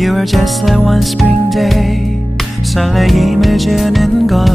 You are just like one spring day 설레임을 주는 걸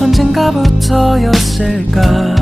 언젠가부터였을까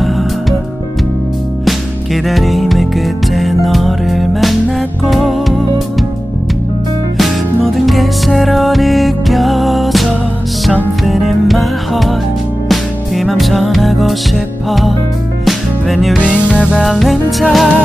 기다림의 끝에 너를 만났고 모든 게 새로 느껴져 Something in my heart 이맘 전하고 싶어 When you ring my valentine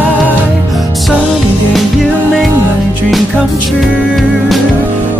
true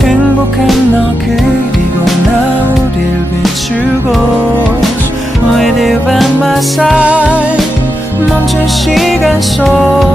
행복한 너 그리고 나 우릴 비추고 With you by my side 멈춘 시간 속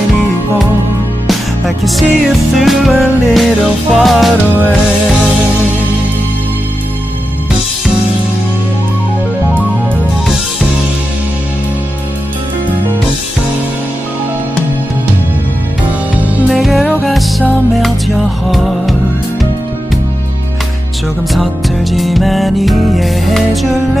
조금 서툴지만 이해해줄래?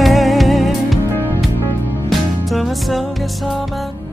동화 속에서만